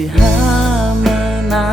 สิหามานา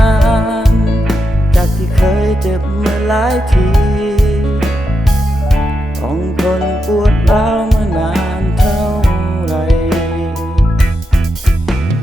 น จากที่เคยเจ็บมาหลายทีต้องคนปวดร้าวมานานเท่าไร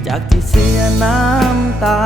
จากที่เสียน้ำตา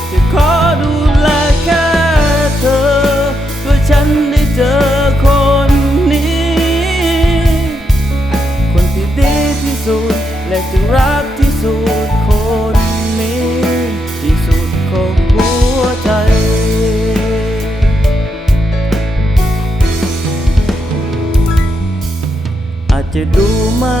จะดูไม่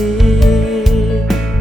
ดี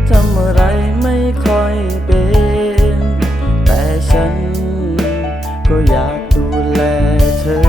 ทำอะไรไม่ค่อยเป็น แต่ฉันก็อยากดูแลเธอ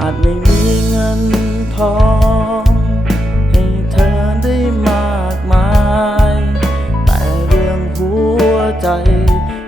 อาจไม่มีเงินพอ ให้เธอได้มากมาย แต่เรื่องหัวใจ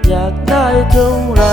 อยากได้เท่าไร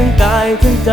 ทั้งกายทั้งใจ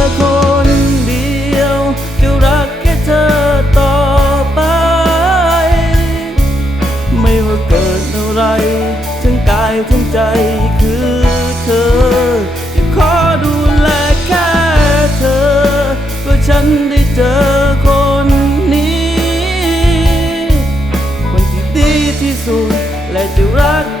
I to love.